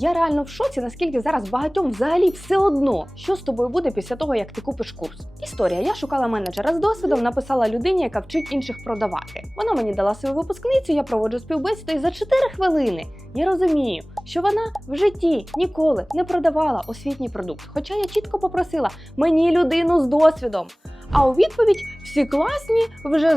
Я реально в шоці, наскільки зараз багатьом взагалі все одно, що з тобою буде після того, як ти купиш курс. Історія. Я шукала менеджера з досвідом, написала людині, яка вчить інших продавати. Вона мені дала свою випускницю, я проводжу співбесіду і за 4 хвилини я розумію, що вона в житті ніколи не продавала освітній продукт. Хоча я чітко попросила мені людину з досвідом. А у відповідь всі класні вже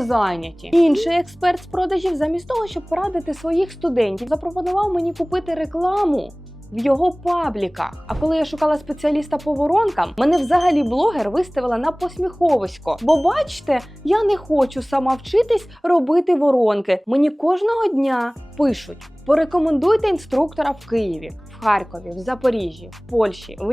зайняті. Інший експерт з продажів, замість того, щоб порадити своїх студентів, запропонував мені купити рекламу. В його пабліках. А коли я шукала спеціаліста по воронкам, мене взагалі блогер виставила на посміховисько. Бо бачите, я не хочу сама вчитись робити воронки. Мені кожного дня пишуть: порекомендуйте інструктора в Києві, в Харкові, в Запоріжжі, в Польщі, в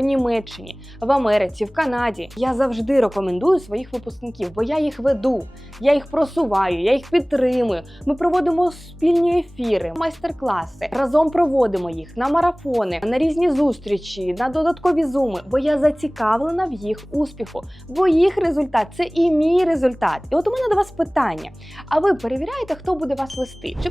Німеччині, в Америці, в Канаді. Я завжди рекомендую своїх випускників, бо я їх веду, я їх просуваю, я їх підтримую. Ми проводимо спільні ефіри, майстер-класи. Разом проводимо їх на марафони, на різні зустрічі, на додаткові зуми. Бо я зацікавлена в їх успіху, бо їх результат це і мій результат. І от у мене до вас питання: а ви перевіряєте, хто буде вас вести? Чи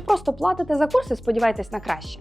просто платите за курси, сподівайтесь на краще?